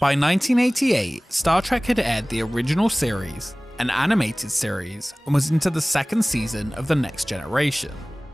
By 1988, Star Trek had aired the original series, an animated series, and was into the second season of The Next Generation,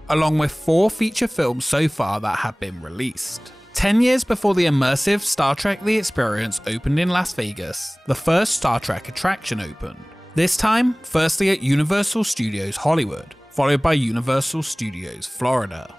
along with four feature films so far that have been released. Ten years before the immersive Star Trek The Experience opened in Las Vegas, the first Star Trek attraction opened. This time, firstly at Universal Studios Hollywood, followed by Universal Studios Florida.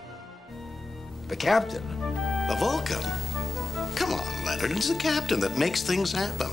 The captain? The Vulcan? Come on, Leonard. It's the captain that makes things happen.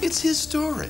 It's his story.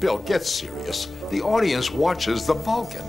Bill, get serious. The audience watches the Vulcan.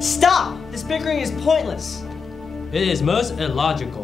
Stop! This bickering is pointless. It is most illogical.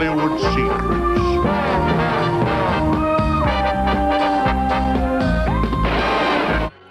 Hollywood secrets.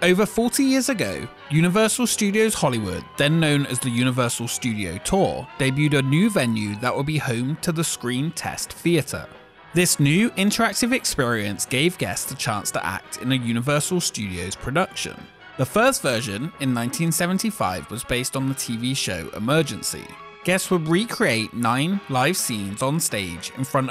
Over 40 years ago, Universal Studios Hollywood, then known as the Universal Studio Tour, debuted a new venue that would be home to the Screen Test Theatre. This new interactive experience gave guests the chance to act in a Universal Studios production. The first version, in 1975, was based on the TV show Emergency. Guests would recreate nine live scenes on stage in front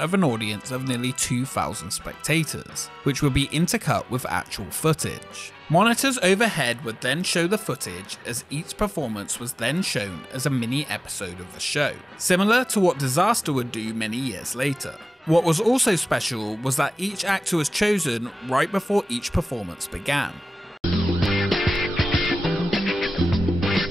of an audience of nearly 2,000 spectators, which would be intercut with actual footage. Monitors overhead would then show the footage as each performance was then shown as a mini episode of the show, similar to what Disaster would do many years later. What was also special was that each actor was chosen right before each performance began.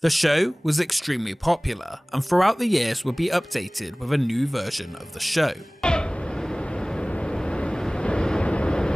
The show was extremely popular, and throughout the years would be updated with a new version of the show.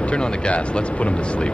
Turn on the gas. Let's put him to sleep.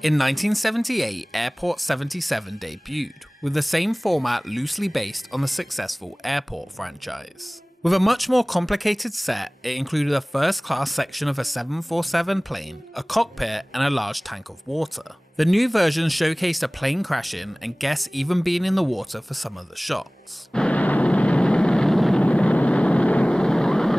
In 1978, Airport 77 debuted, with the same format loosely based on the successful Airport franchise. With a much more complicated set, it included a first class section of a 747 plane, a cockpit, and a large tank of water. The new version showcased a plane crashing and guests even being in the water for some of the shots.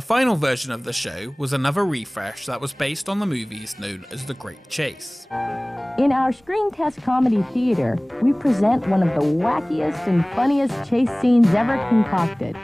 The final version of the show was another refresh that was based on the movies known as The Great Chase. In our Screen Test Comedy Theater, we present one of the wackiest and funniest chase scenes ever concocted.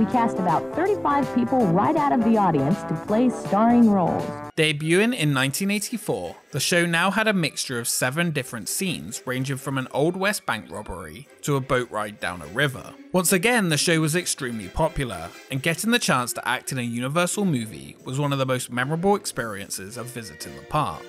We cast about 35 people right out of the audience to play starring roles. Debuting in 1984, the show now had a mixture of seven different scenes ranging from an Old West bank robbery to a boat ride down a river. Once again, the show was extremely popular, and getting the chance to act in a Universal movie was one of the most memorable experiences of visiting the park.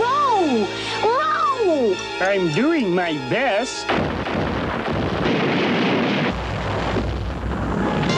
Row! Row! I'm doing my best.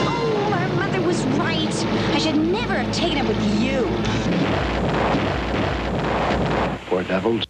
Oh, our mother was right. I should never have taken it with you. Poor devils.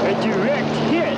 A direct hit.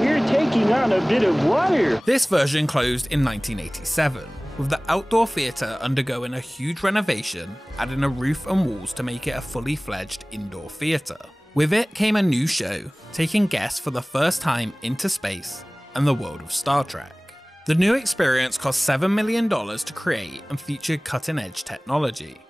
We're taking on a bit of water. This version closed in 1987, with the outdoor theatre undergoing a huge renovation, adding a roof and walls to make it a fully fledged indoor theatre. With it came a new show, taking guests for the first time into space and the world of Star Trek. The new experience cost $7 million to create and featured cutting edge technology.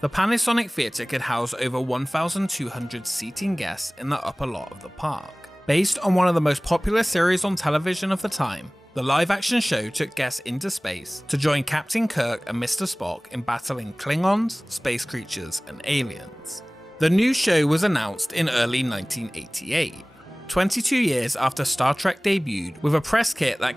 The Panasonic Theatre could house over 1,200 seating guests in the upper lot of the park. Based on one of the most popular series on television of the time, the live action show took guests into space to join Captain Kirk and Mr. Spock in battling Klingons, space creatures, and aliens. The new show was announced in early 1988. 22 years after Star Trek debuted, with a press kit that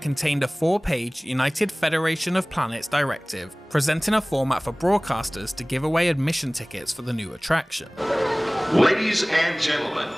contained a four page United Federation of Planets directive presenting a format for broadcasters to give away admission tickets for the new attraction. Ladies and gentlemen,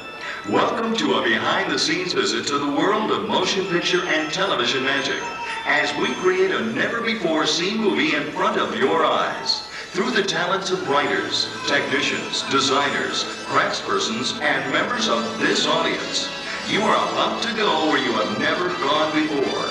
Welcome to a behind the scenes visit to the world of motion picture and television magic as we create a never before seen movie in front of your eyes. Through the talents of writers, technicians, designers, craftspersons, and members of this audience, you are about to go where you have never gone before.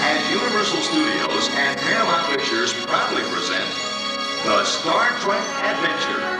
As Universal Studios and Paramount Pictures proudly present the Star Trek Adventure.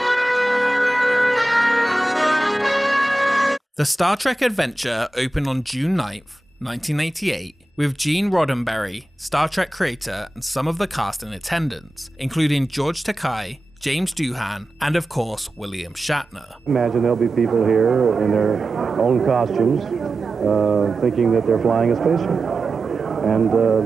The Star Trek Adventure opened on June 9th, 1988, with Gene Roddenberry, Star Trek creator, and some of the cast in attendance, including George Takei, James Doohan, and of course, William Shatner. Imagine there'll be people here in their own costumes uh, thinking that they're flying a spaceship. And uh,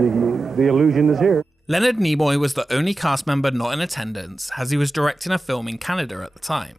the, the illusion is here. Leonard Nimoy was the only cast member not in attendance, as he was directing a film in Canada at the time.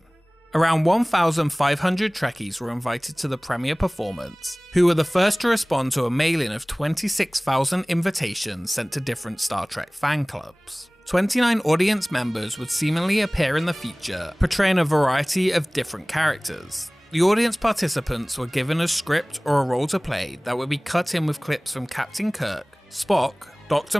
Around 1,500 Trekkies were invited to the premiere performance, who were the first to respond to a mailing of 26,000 invitations sent to different Star Trek fan clubs. 29 audience members would seemingly appear in the feature, portraying a variety of different characters. The audience participants were given a script or a role to play that would be cut in with clips from Captain Kirk, Spock, Dr.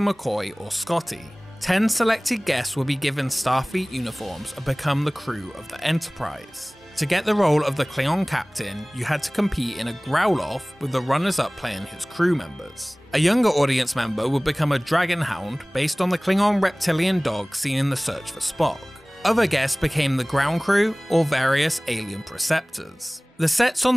McCoy, or Scotty, 10 selected guests will be given Starfleet uniforms and become the crew of the Enterprise. To get the role of the Klingon captain, you had to compete in a growl off with the runners up playing his crew members. A younger audience member would become a dragon hound based on the Klingon reptilian dog seen in the search for Spock. Other guests became the ground crew or various alien preceptors. The sets on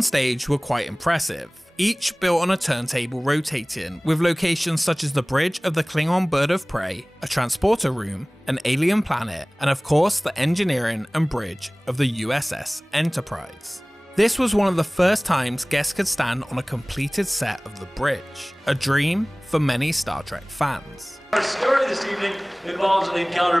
stage were quite impressive, each built on a turntable rotating, with locations such as the bridge of the Klingon bird of prey, a transporter room, an alien planet, and of course the engineering and bridge of the USS Enterprise. This was one of the first times guests could stand on a completed set of the bridge, a dream for many Star Trek fans. Our story this evening involves an encounter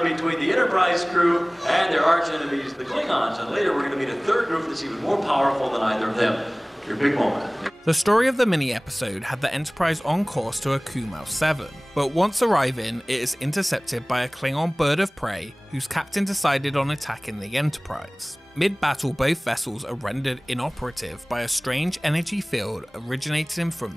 between the Enterprise crew and their arch enemies, the Klingons, and later we're going to meet a third group that's even more powerful than either of them. Your big moment. The story of the mini episode had the Enterprise on course to Akumau 7, but once arriving, it is intercepted by a Klingon bird of prey whose captain decided on attacking the Enterprise. Mid battle, both vessels are rendered inoperative by a strange energy field originating from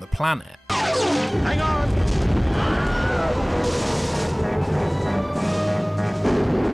the planet. Hang on!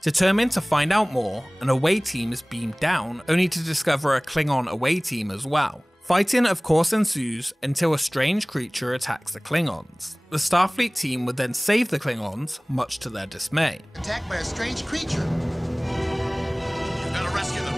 Determined to find out more, an away team is beamed down, only to discover a Klingon away team as well. Fighting of course ensues until a strange creature attacks the Klingons. The Starfleet team would then save the Klingons, much to their dismay. Attacked by a strange creature. You've got to rescue them,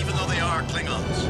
even though they are Klingons.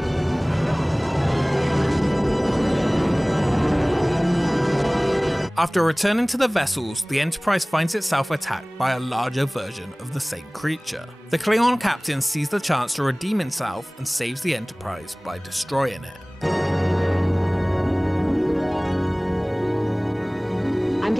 After returning to the vessels, the Enterprise finds itself attacked by a larger version of the same creature. The Klingon captain sees the chance to redeem himself and saves the Enterprise by destroying it.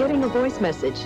Getting a voice message.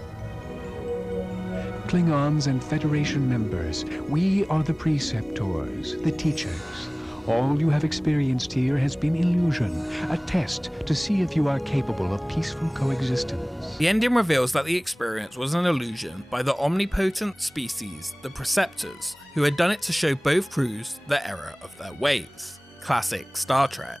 Klingons and Federation members, we are the preceptors, the teachers. All you have experienced here has been illusion, a test to see if you are capable of peaceful coexistence. The ending reveals that the experience was an illusion by the omnipotent species, the Preceptors, who had done it to show both crews the error of their ways. Classic Star Trek.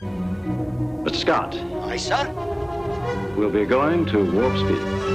Mr. Scott. Aye, sir. We'll be going to warp speed.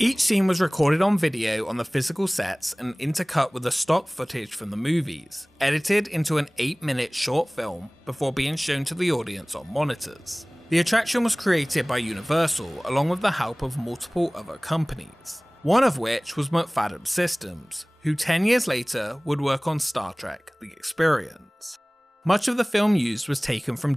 Each scene was recorded on video on the physical sets and intercut with the stock footage from the movies, edited into an 8 minute short film before being shown to the audience on monitors. The attraction was created by Universal along with the help of multiple other companies, one of which was McFadden Systems, who 10 years later would work on Star Trek The Experience. Much of the film used was taken from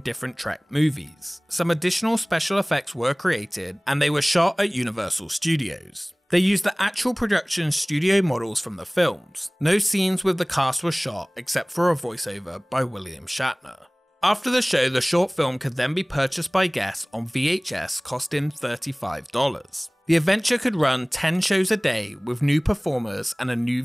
different Trek movies. Some additional special effects were created, and they were shot at Universal Studios. They used the actual production studio models from the films. No scenes with the cast were shot except for a voiceover by William Shatner. After the show, the short film could then be purchased by guests on VHS, costing $35. The adventure could run 10 shows a day with new performers and a new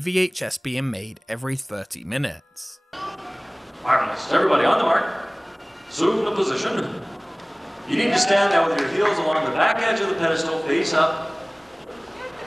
VHS being made every 30 minutes. Marvelous. Everybody on the mark. Assume the position. You need to stand now with your heels along the back edge of the pedestal, face up.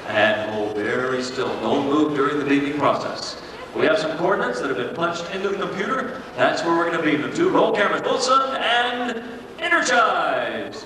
And hold very still. Don't move during the beaming process. We have some coordinates that have been punched into the computer. That's where we're going to beam them to. Roll cameras, Wilson, and energize!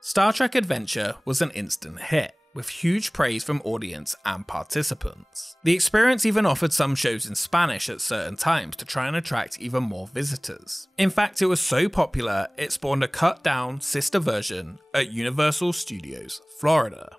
Star Trek Adventure was an instant hit, with huge praise from audience and participants. The experience even offered some shows in Spanish at certain times to try and attract even more visitors. In fact, it was so popular, it spawned a cut down sister version at Universal Studios, Florida.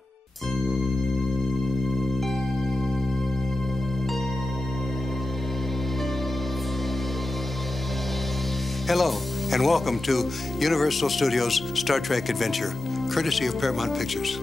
Hello, and welcome to Universal Studios Star Trek Adventure, courtesy of Paramount Pictures.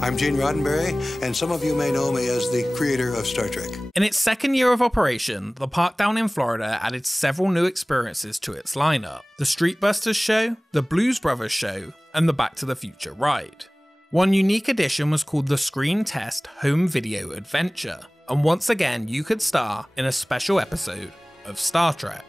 I'm Gene Roddenberry, and some of you may know me as the creator of Star Trek. In its second year of operation, the park down in Florida added several new experiences to its lineup the Street Busters show, the Blues Brothers show, and the Back to the Future ride. One unique addition was called the Screen Test Home Video Adventure, and once again, you could star in a special episode of Star Trek.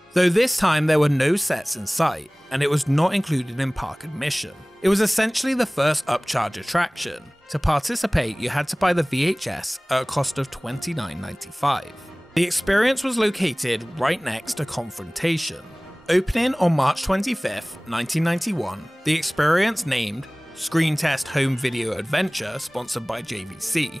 Though this time there were no sets in sight, and it was not included in park admission. It was essentially the first upcharge attraction. To participate, you had to buy the VHS at a cost of $29.95. The experience was located right next to Kongfrontation. Opening on March 25th, 1991, the experience named Screen Test Home Video Adventure, sponsored by JVC,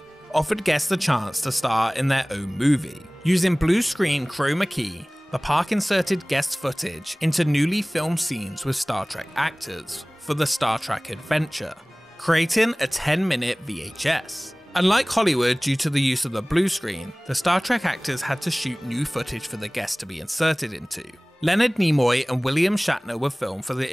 offered guests the chance to star in their own movie. Using blue screen chroma key, the park inserted guest footage into newly filmed scenes with Star Trek actors for the Star Trek adventure, creating a 10 minute VHS. Unlike Hollywood, due to the use of the blue screen, the Star Trek actors had to shoot new footage for the guests to be inserted into. Leonard Nimoy and William Shatner were filmed for the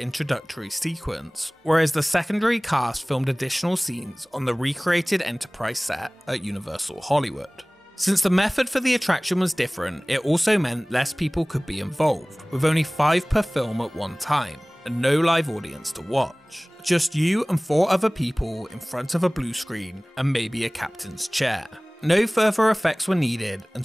introductory sequence, whereas the secondary cast filmed additional scenes on the recreated Enterprise set at Universal Hollywood. Since the method for the attraction was different, it also meant less people could be involved, with only 5 per film at one time, and no live audience to watch. Just you and 4 other people in front of a blue screen and maybe a captain's chair. No further effects were needed, and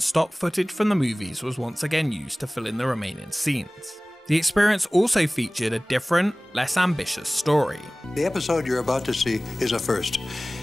stock footage from the movies was once again used to fill in the remaining scenes. The experience also featured a different, less ambitious story. The episode you're about to see is a first.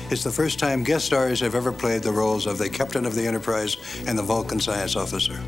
It's the first time guest stars have ever played the roles of the captain of the Enterprise and the Vulcan science officer.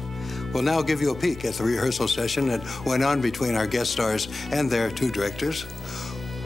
We'll now give you a peek at the rehearsal session that went on between our guest stars and their two directors,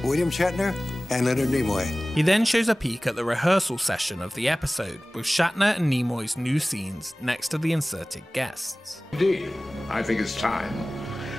William Shatner and Leonard Nimoy. He then shows a peek at the rehearsal session of the episode, with Shatner and Nimoy's new scenes next to the inserted guests. Indeed, I think it's time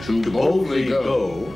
to boldly go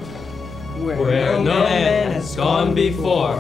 where, where no man has gone before.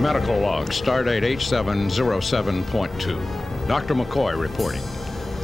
Medical log, stardate 8707.2. Dr. McCoy reporting.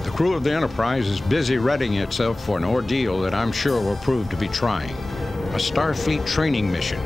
The crew of the Enterprise is busy readying itself for an ordeal that I'm sure will prove to be trying. A Starfleet training mission.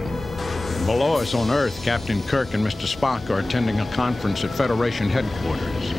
Below us on Earth, Captain Kirk and Mr. Spock are attending a conference at Federation headquarters,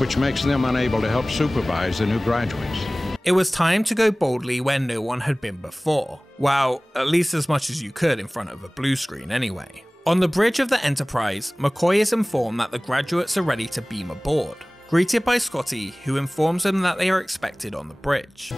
which makes them unable to help supervise the new graduates. It was time to go boldly where no one had been before. Well, at least as much as you could in front of a blue screen anyway. On the bridge of the Enterprise, McCoy is informed that the graduates are ready to beam aboard, greeted by Scotty, who informs them that they are expected on the bridge.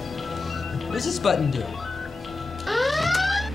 What does this button do? Ah!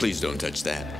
Please don't touch that.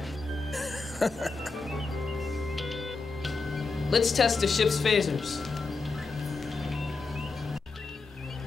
Let's test the ship's phasers.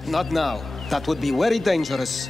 Not now. That would be very dangerous.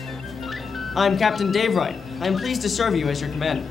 I'm Captain Dave Wright. I'm pleased to serve you as your commander.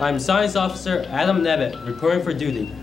I'm Science Officer Adam Nevitt, reporting for duty.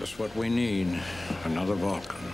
Just what we need. Another Vulcan.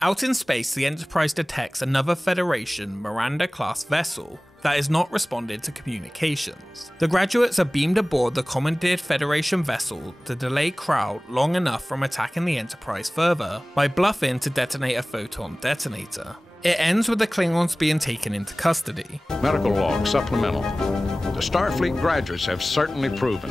Out in space, the Enterprise detects another Federation Miranda class vessel that is not responded to communications. The graduates are beamed aboard the commandeered Federation vessel to delay Krall long enough from attacking the Enterprise further by bluffing to detonate a photon detonator. It ends with the Klingons being taken into custody. Medical log supplemental. The Starfleet graduates have certainly proven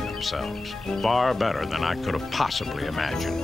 themselves, far better than I could have possibly imagined.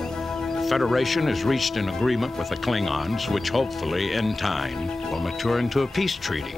The Federation has reached an agreement with the Klingons, which hopefully, in time, will mature into a peace treaty.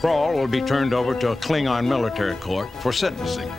Krall will be turned over to a Klingon military court for sentencing.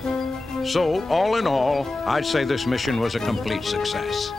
So, all in all, I'd say this mission was a complete success.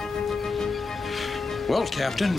Well, Captain,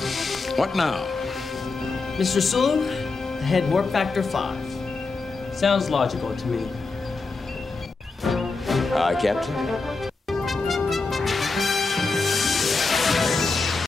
what now? Mr. Sulu, head warp factor 5. Sounds logical to me. Aye, Captain.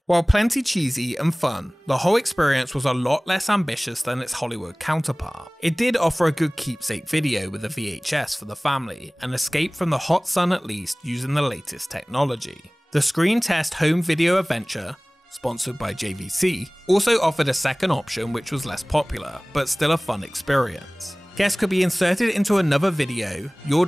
While plenty cheesy and fun, the whole experience was a lot less ambitious than its Hollywood counterpart. It did offer a good keepsake video with a VHS for the family, and escape from the hot sun at least using the latest technology. The Screen Test home video adventure, sponsored by JVC, also offered a second option which was less popular, but still a fun experience. Guests could be inserted into another video, Your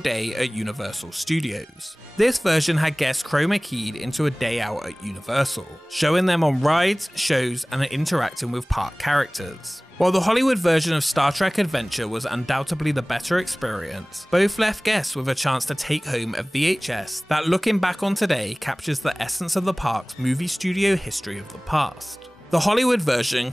Day at Universal Studios. This version had guests chroma keyed into a day out at Universal, showing them on rides, shows, and interacting with park characters. While the Hollywood version of Star Trek Adventure was undoubtedly the better experience, both left guests with a chance to take home a VHS that looking back on today captures the essence of the park's movie studio history of the past. The Hollywood version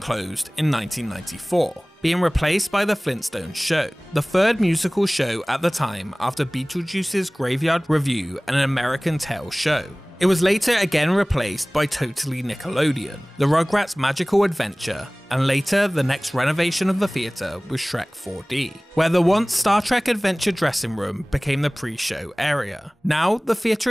closed in 1994, being replaced by The Flintstones Show, the third musical show at the time after Beetlejuice's Graveyard Revue and an American Tail show. It was later again replaced by Totally Nickelodeon, the Rugrats Magical Adventure, and later the next renovation of the theatre was Shrek 4D, where the once Star Trek Adventure dressing room became the pre-show area. Now the theatre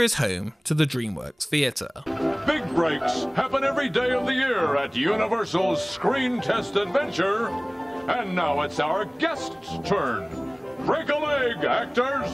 is home to the DreamWorks Theatre. Big breaks happen every day of the year at Universal's Screen Test Adventure. And now it's our guest's turn. Break a leg, actors!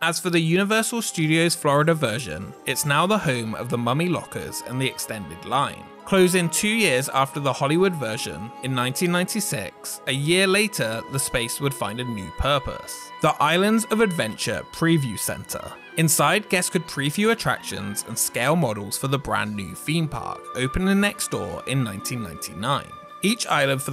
As for the Universal Studios Florida version, it's now the home of the Mummy Lockers and the extended line. Closing two years after the Hollywood version, in 1996, a year later, the space would find a new purpose the Islands of Adventure Preview Center. Inside, guests could preview attractions and scale models for the brand new theme park, opening next door in 1999. Each island for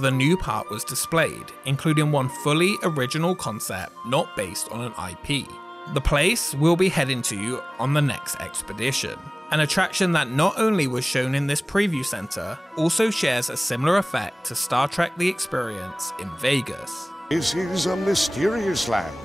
the new park was displayed, including one fully original concept not based on an IP. The place we'll be heading to on the next expedition. An attraction that not only was shown in this preview center, also shares a similar effect to Star Trek The Experience in Vegas. This is a mysterious land,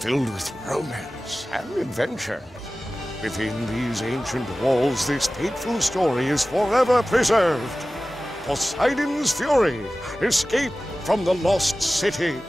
filled with romance and adventure. Within these ancient walls, this fateful story is forever preserved. Poseidon's Fury, escape from the lost city.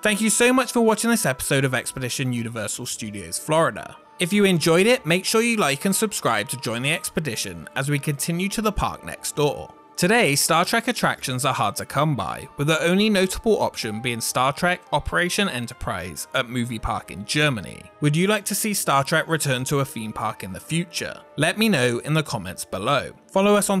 Thank you so much for watching this episode of Expedition Universal Studios Florida. If you enjoyed it, make sure you like and subscribe to join the expedition as we continue to the park next door. Today, Star Trek attractions are hard to come by, with the only notable option being Star Trek Operation Enterprise at Movie Park in Germany. Would you like to see Star Trek return to a theme park in the future? Let me know in the comments below. Follow us on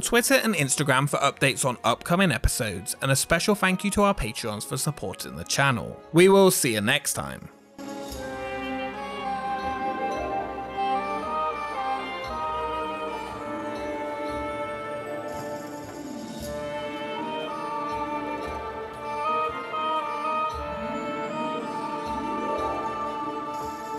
Twitter and Instagram for updates on upcoming episodes, and a special thank you to our Patreons for supporting the channel. We will see you next time.